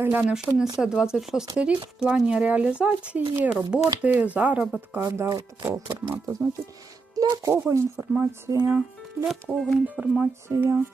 Глянемо, що несе 26 рік в плані реалізації, роботи, заробітка, да, от такого формату. Значить, для кого інформація? Для кого інформація?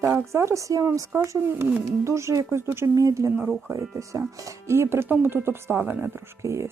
Так, зараз я вам скажу, дуже якось дуже медленно рухаєтеся. І при тому тут обставини трошки є.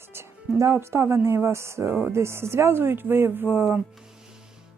Да, обставини вас е, десь зв'язують, ви в,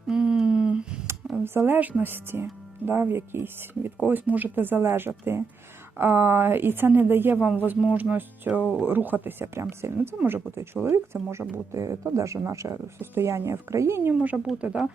в залежності да, в якійсь, від когось можете залежати. І це не дає вам можливість рухатися прям сильно. Це може бути чоловік, це може бути то навіть наше состояння в країні може бути. Да?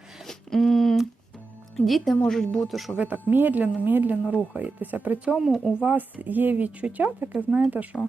Діти можуть бути, що ви так медленно, медленно рухаєтеся. При цьому у вас є відчуття, таке, знаєте, що е,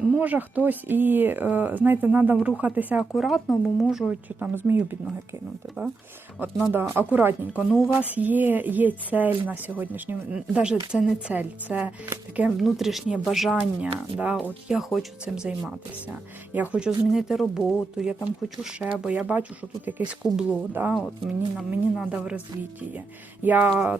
може хтось і, е, знаєте, треба рухатися акуратно, бо можуть там змію під ноги кинути. Да? От треба акуратненько. Ну, у вас є, є цель на сьогоднішній навіть це не цель, це таке внутрішнє бажання. Да? От я хочу цим займатися. Я хочу змінити роботу, я там хочу ще, бо я бачу, що тут якесь кубло. Да? От мені мені треба в розвитті. Я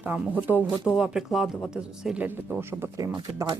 там готов, готова прикладувати зусилля для того, щоб отримати далі.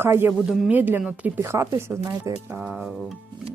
Хай я буду медленно тріпіхатися, знаєте,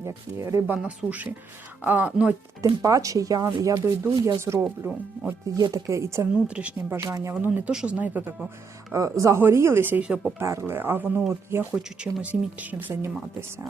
як і риба на суші. А, ну, тим паче я, я дойду, я зроблю. От є таке, і це внутрішнє бажання. Воно не то, що знаєте, тако е, загорілися і все поперли, а воно от я хочу чимось іншим займатися.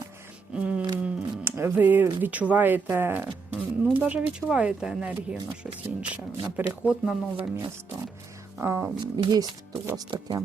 Ви відчуваєте, ну навіть відчуваєте енергію на щось інше, на переход на нове місто. Є у вас таке.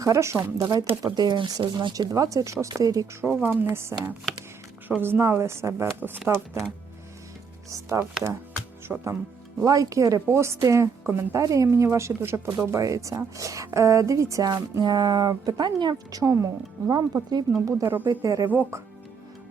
Хорошо, давайте подивимося. Значить, 26 рік, що вам несе? Якщо взнали себе, то ставте, ставте, що там, лайки, репости, коментарі мені ваші дуже подобаються. Е, дивіться, е, питання в чому? Вам потрібно буде робити ривок.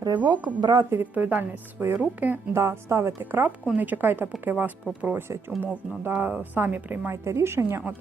Ривок, брати відповідальність в свої руки, да, ставити крапку, не чекайте, поки вас попросять умовно, да, самі приймайте рішення. От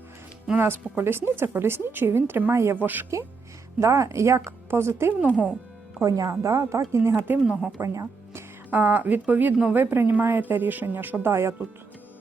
у нас по колісниці, колісничий він тримає вожки да, як позитивного коня, да, так і негативного коня. А, відповідно, ви приймаєте рішення, що да, я тут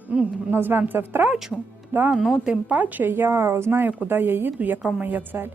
ну, назвемо це втрачу, да, но тим паче я знаю, куди я їду, яка моя цель.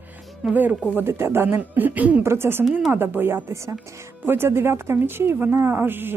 Ви руководите даним процесом, не треба боятися. Бо ця дев'ятка мечей, вона аж,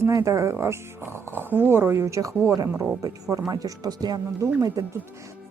знаєте, аж хворою чи хворим робить в форматі, що постійно думаєте. Тут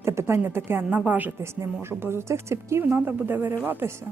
те питання таке наважитись не можу, бо з цих ціпків треба буде вириватися.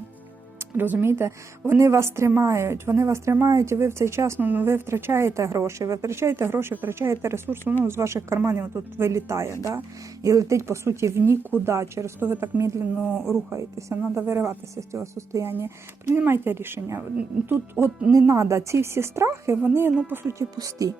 Розумієте, вони вас тримають, вони вас тримають, і ви в цей час ну, ви втрачаєте гроші. Ви втрачаєте гроші, втрачаєте ресурси, ну, з ваших карманів тут вилітає, да? і летить, по суті, в нікуди. Через то ви так медленно рухаєтеся. Треба вириватися з цього состояння. Приймайте рішення. Тут от не треба. Ці всі страхи, вони, ну, по суті, пусті.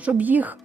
Щоб їх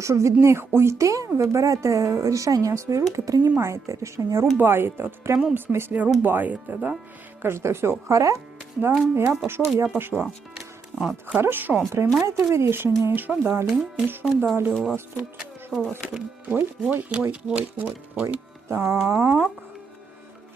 щоб від них уйти, ви берете рішення в свої руки, приймаєте рішення, рубаєте, от в прямому смислі рубаєте. Да? Кажете, все, харе, да? я пішов, я пішла. От, Хорошо, приймаєте ви рішення, і що далі? І що далі у вас тут? Що у вас тут? Ой, ой, ой, ой, ой, ой. Так.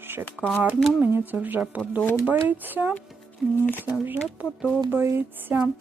Шикарно, мені це вже подобається. Мені це вже подобається.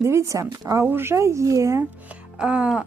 Дивіться, а вже є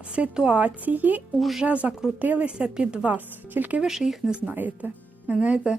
ситуації, вже закрутилися під вас, тільки ви ж їх не знаєте. Знаєте,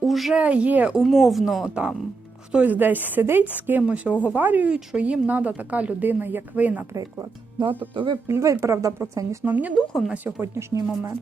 уже є умовно там. Хтось десь сидить з кимось оговарюють, що їм треба така людина, як ви, наприклад. Да? Тобто ви, ви, правда, про це ні сном, ні духом на сьогоднішній момент.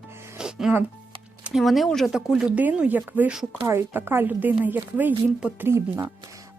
І вони вже таку людину, як ви, шукають, така людина, як ви, їм потрібна.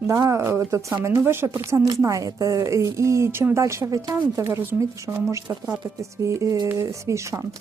Да, тот самий. Ну, ви ще про це не знаєте. І чим далі ви тягнете, ви розумієте, що ви можете втратити свій, е, свій шанс.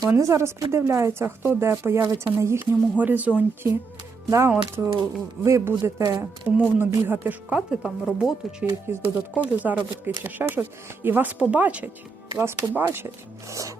Вони зараз придивляються, хто де появиться на їхньому горизонті. Да, от е, ви будете умовно бігати, шукати там роботу чи якісь додаткові заробітки, чи ще щось, і вас побачать. Вас побачать.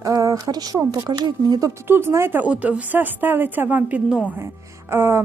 Е, хорошо, покажіть мені. Тобто тут, знаєте, от все стелиться вам під ноги. Е,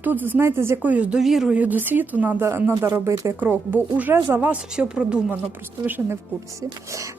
тут, знаєте, з якоюсь довірою до світу треба робити крок, бо уже за вас все продумано, просто ви ще не в курсі.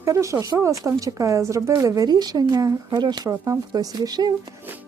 Хорошо, що вас там чекає? Зробили ви рішення, хорошо, там хтось рішив.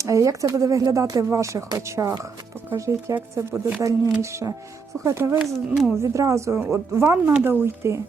Е, Як це буде виглядати в ваших очах? Покажіть, як це буде дальніше. Слухайте, ви ну, відразу, от вам треба уйти.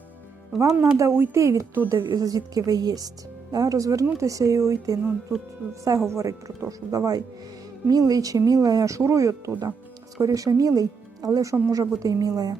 Вам треба уйти відтуди, звідки ви є. Да? Розвернутися і уйти. Ну, тут все говорить про те, що давай Мілий чи мілая, шуруй оттуда. Скоріше мілий, але що може бути і мілая.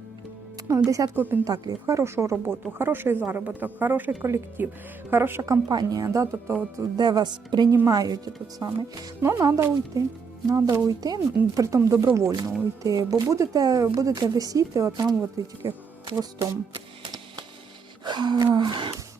Ну, Десятку пентаклів, хорошу роботу, хороший заробіток, хороший колектив, хороша компанія, да, тобто от, де вас приймають тут саме. Ну, треба уйти. Треба уйти, притом добровольно уйти, бо будете, будете висіти отам от тільки хвостом. Ха,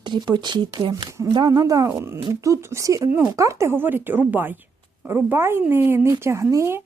Тріпочіти. Да, надо, тут всі, ну, карти говорять рубай. Рубай, не, не тягни,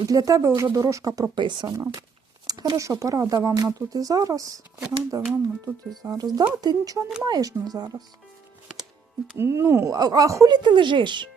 для тебе вже дорожка прописана. Хорошо, порада вам на тут і зараз. Порада вам на тут і зараз. Да, ти нічого не маєш на зараз. Ну, а, а хулі ти лежиш?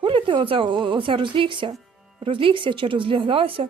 Хулі ти оце, оце розлігся? Розлігся чи розляглася?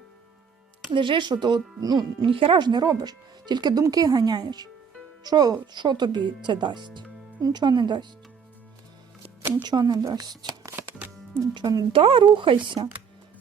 Лежиш, от, от, ну, ніхера ж не робиш, тільки думки ганяєш. Що, що тобі це дасть? Нічого не дасть. Нічого не дасть. Нічого не. Да, рухайся.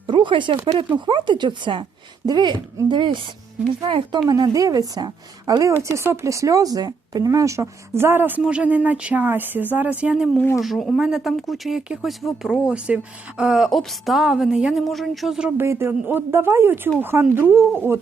Рухайся вперед, ну хватить оце. Диви, дивись, не знаю, хто мене дивиться, але оці соплі сльози, розумієш, що зараз може не на часі, зараз я не можу, у мене там куча якихось вопросів, е, обставини, я не можу нічого зробити. От давай оцю хандру, от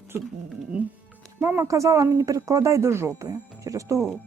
мама казала мені прикладай до жопи. Через то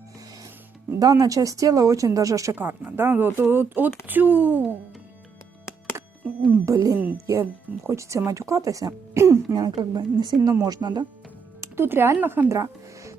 дана часть тіла очень даже шикарна. Да? От, от, от цю Блін, я хочеться матюкатися, як би не сильно можна, да? Тут реально хандра.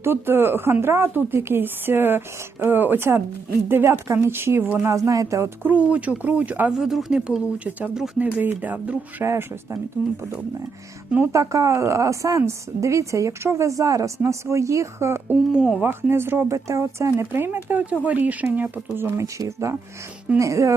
Тут е, хандра, тут якийсь е, е, оця дев'ятка мечів, вона, знаєте, от кручу, кручу, а вдруг не вийде, а вдруг не вийде, а вдруг ще щось там і тому подобне. Ну, така сенс. Дивіться, якщо ви зараз на своїх умовах не зробите оце, не приймете оцього рішення по тузу мечів, да?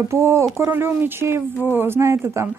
По королю мечів, знаєте, там.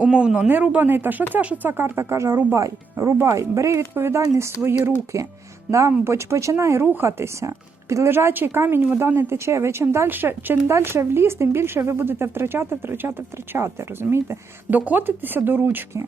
Умовно, не рубаний, та що ця, що ця карта каже, рубай, рубай, бери відповідальність в свої руки, да? поч- починай рухатися. Під лежачий камінь вода не тече. Ви чим далі, чим далі в ліс, тим більше ви будете втрачати, втрачати, втрачати. Розумієте? Докотитися до ручки.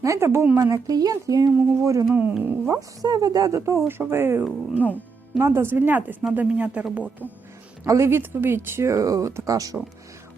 Знаєте, був у мене клієнт, я йому говорю: ну, у вас все веде до того, що ви ну, треба звільнятись, треба міняти роботу. Але відповідь е, така, що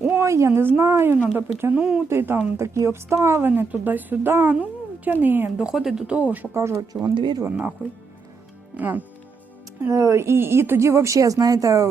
ой, я не знаю, треба потягнути, там такі обставини, туди-сюди. Ну, тяни. Доходить до того, що кажуть, що вон двір, вон нахуй. І, і тоді, взагалі, знаєте,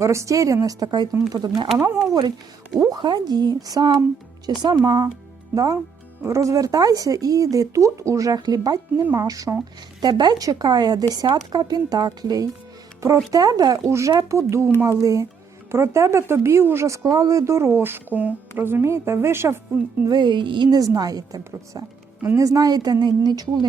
розтеряність така і тому подобне. А вам говорять, уходи сам чи сама, да? розвертайся і йди. Тут уже хлібать нема що. Тебе чекає десятка пентаклей. Про тебе уже подумали. Про тебе тобі вже склали дорожку. Розумієте? Ви ще ви і не знаєте про це. Не знаєте, не, не чули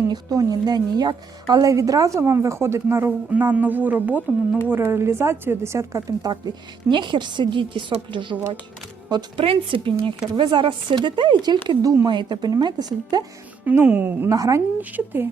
ніхто ніде ніяк, але відразу вам виходить на, на нову роботу, на нову реалізацію десятка пентаклів. Нехер сидіть і соплі жувати. От, в принципі, нехер. Ви зараз сидите і тільки думаєте, понімаєте, сидите ну, на грані ніщити.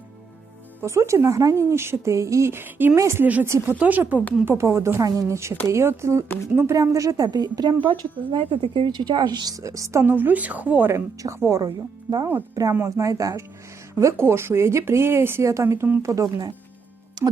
По суті, на грані ніщити. І, і мислі ж оці теж по, по поводу грані ніщити. І от ну прям лежите, прям бачите, знаєте, таке відчуття, аж становлюсь хворим чи хворою. Да? От прямо, знаєте, аж викошує, депресія там і тому подобне.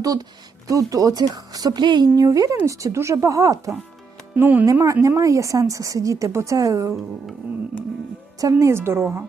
Тут, тут оцих соплей і неувіреності дуже багато. Ну, нема, немає сенсу сидіти, бо це, це вниз дорога.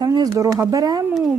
Це вниз дорога. Беремо,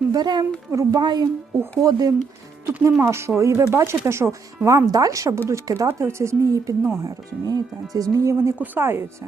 беремо, рубаємо, уходимо. Тут нема що. І ви бачите, що вам далі будуть кидати оці змії під ноги, розумієте? Ці змії вони кусаються.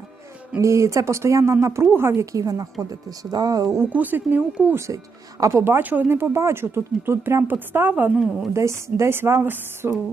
І це постійна напруга, в якій ви знаходитеся. Да? Укусить, не укусить. А побачу, не побачу. Тут, тут прям подстава, ну, десь, десь вас о,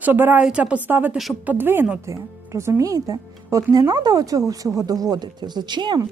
собираються підставити, щоб подвинути. Розумієте? От не треба оцього всього доводити. Зачем?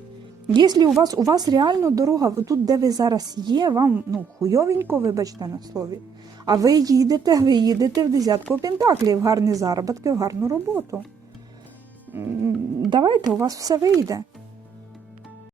Якщо у вас у вас реально дорога, тут, де ви зараз є, вам ну, хуйовенько, вибачте на слові. А ви їдете, ви їдете в десятку пентаклів, в гарні заробітки, в гарну роботу. Давайте, у вас все вийде.